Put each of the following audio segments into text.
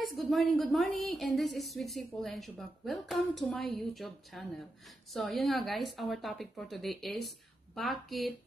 guys! Good morning, good morning! And this is Sweet Sipol and. Welcome to my YouTube channel. So, yun nga guys, our topic for today is bakit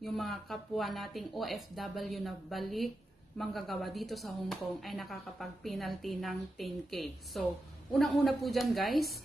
yung mga kapwa nating OFW na balik manggagawa dito sa Hong Kong ay nakakapag-penalty ng 10K. So, unang-una po dyan guys,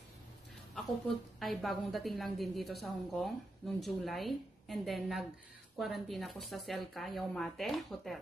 ako po ay bagong dating lang din dito sa Hong Kong noong July. And then, nag-quarantine ako sa Selka, Yaumate Hotel.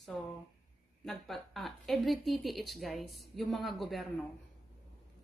So, nagpa, uh, every TTH guys, yung mga gobyerno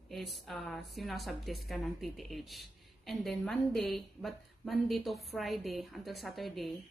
is uh, sinasubtest ka ng TTH. And then Monday, but Monday to Friday until Saturday,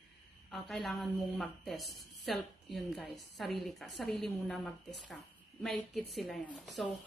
uh, kailangan mong mag-test. Self yun guys, sarili ka. Sarili muna mag-test ka. May kit sila yan. So,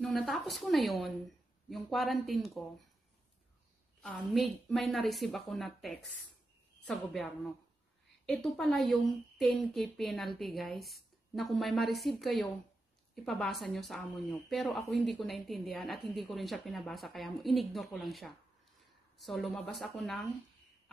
nung natapos ko na yun, yung quarantine ko, uh, may, may na-receive ako na text sa gobyerno ito pala yung 10k penalty guys, na kung may ma-receive kayo, ipabasa nyo sa amo nyo. Pero ako hindi ko naintindihan at hindi ko rin siya pinabasa, kaya mo inignore ko lang siya. So lumabas ako ng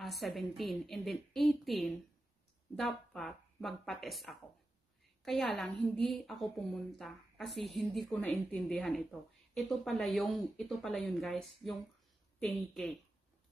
uh, ah, 17 and then 18, dapat magpa-test ako. Kaya lang, hindi ako pumunta kasi hindi ko naintindihan ito. Ito pala yung, ito pala yun guys, yung 10K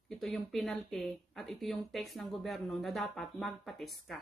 ito yung penalty at ito yung text ng gobyerno na dapat magpatis ka.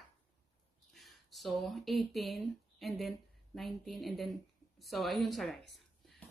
So, 18 and then 19 and then, so ayun siya guys.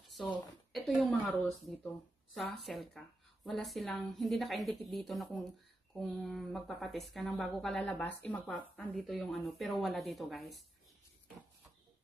So, ito yung mga rules dito sa SELCA. Wala silang, hindi naka-indicate dito na kung kung magpapatis ka nang bago ka lalabas, eh magpa, nandito yung ano, pero wala dito guys.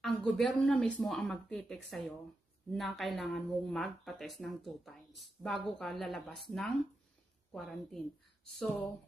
Ang gobyerno na mismo ang magtitext sa'yo na kailangan mong magpates ng two times bago ka lalabas ng quarantine. So,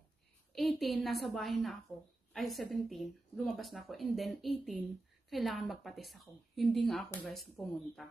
18, nasa bahay na ako. Ay, 17, lumabas na ako. And then, 18, kailangan magpatis ako. Hindi nga ako, guys, pumunta.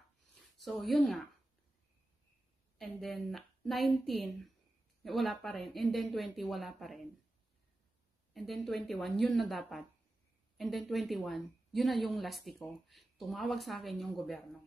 So, yun nga. And then, 19, wala pa rin. And then, 20, wala pa rin. And then, 21, yun na dapat. And then, 21, yun na yung last ko. Tumawag sa akin yung gobyerno.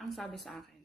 Ang sabi sa akin,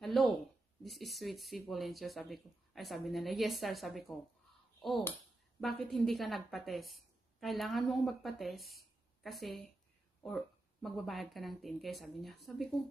Hello, this is Sweet C. Polencio, sabi ko. Ay sabi nila, yes sir, sabi ko. Oh, bakit hindi ka nagpates? Kailangan mong magpates kasi, or magbabayad ka ng 10K, sabi niya. Sabi ko,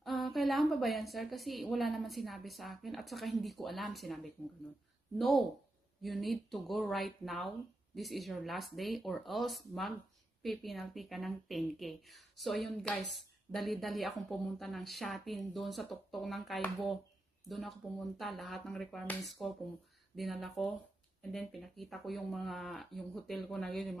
uh, kailangan pa ba yan sir? Kasi wala naman sinabi sa akin at saka hindi ko alam, sinabi ko ganun. No, you need to go right now. This is your last day or else mag penalty ka ng 10K. So, ayun guys, dali-dali akong pumunta ng Shatin doon sa tuktok ng Kaibo doon ako pumunta, lahat ng requirements ko, pum, dinala ko, and then pinakita ko yung mga, yung hotel ko na yun, yung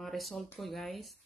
mga result ko guys.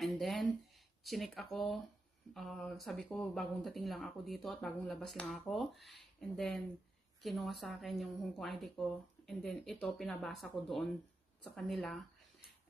And then, chinik ako, uh, sabi ko, bagong dating lang ako dito at bagong labas lang ako. And then, kinuha sa akin yung Hong Kong ID ko. And then, ito, pinabasa ko doon sa kanila.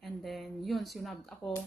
And then, yun, sinab ako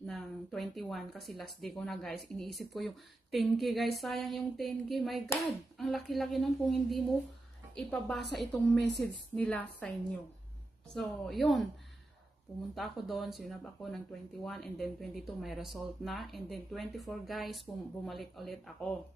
ng 21 kasi last day ko na guys. Iniisip ko yung 10k guys. Sayang yung 10k. My God! Ang laki-laki nun kung hindi mo ipabasa itong message nila sa inyo. So, yun. Pumunta ako doon. Sinab ako ng 21 and then 22 may result na. And then 24 guys, bum bumalik ulit ako.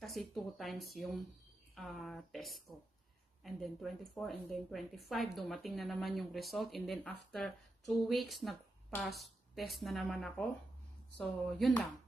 Kasi 2 times yung uh, test ko. And then 24 and then 25 dumating na naman yung result. And then after 2 weeks, nag-pass test na naman ako. So, yun lang.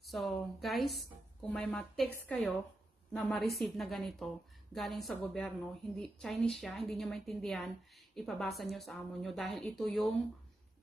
So, guys, kung may ma-text kayo na ma-receive na ganito, galing sa gobyerno, hindi Chinese siya, hindi nyo maintindihan, ipabasa nyo sa amo nyo dahil ito yung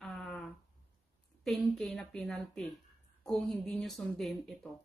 uh, ah, 10k na penalty kung hindi nyo sundin ito.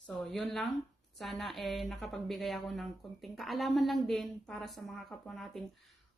So, yun lang. Sana eh nakapagbigay ako ng konting kaalaman lang din para sa mga kapwa nating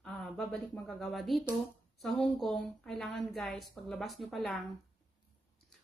uh, babalik magagawa dito sa Hong Kong, kailangan guys, paglabas nyo pa lang,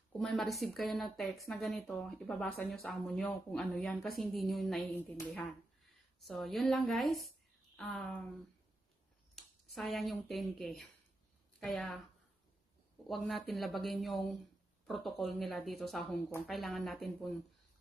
kung may ma-receive kayo na text na ganito, ipabasa nyo sa amo nyo kung ano yan kasi hindi nyo naiintindihan. So, yun lang guys. Um, sayang yung 10K. Kaya, wag natin labagin yung protocol nila dito sa Hong Kong. Kailangan natin po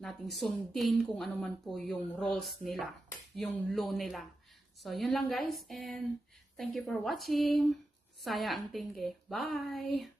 nating sundin kung ano man po yung rules nila, yung law nila. So, yun lang guys and thank you for watching. Saya ang tingge. Bye!